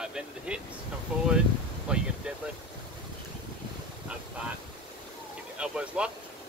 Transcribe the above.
Alright, bend to the hips, come forward, like you're going to deadlift. Up back. Keep your elbows locked.